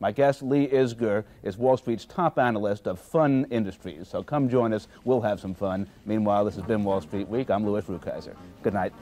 My guest, Lee Isgur, is Wall Street's top analyst of fun industries. So come join us. We'll have some fun. Meanwhile, this has been Wall Street Week. I'm Louis Rukeyser. Good night.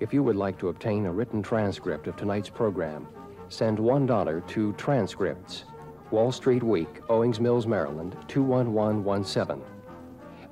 If you would like to obtain a written transcript of tonight's program, send $1 to Transcripts, Wall Street Week, Owings Mills, Maryland, 21117.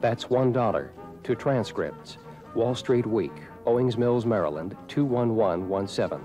That's $1 to Transcripts, Wall Street Week, Owings Mills, Maryland, 21117.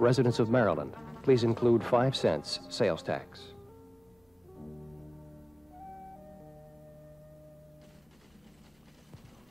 Residents of Maryland, please include 5 cents sales tax.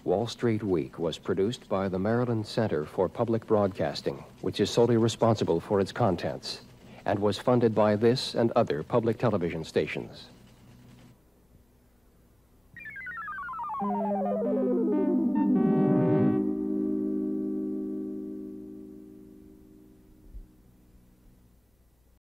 Wall Street Week was produced by the Maryland Center for Public Broadcasting, which is solely responsible for its contents, and was funded by this and other public television stations.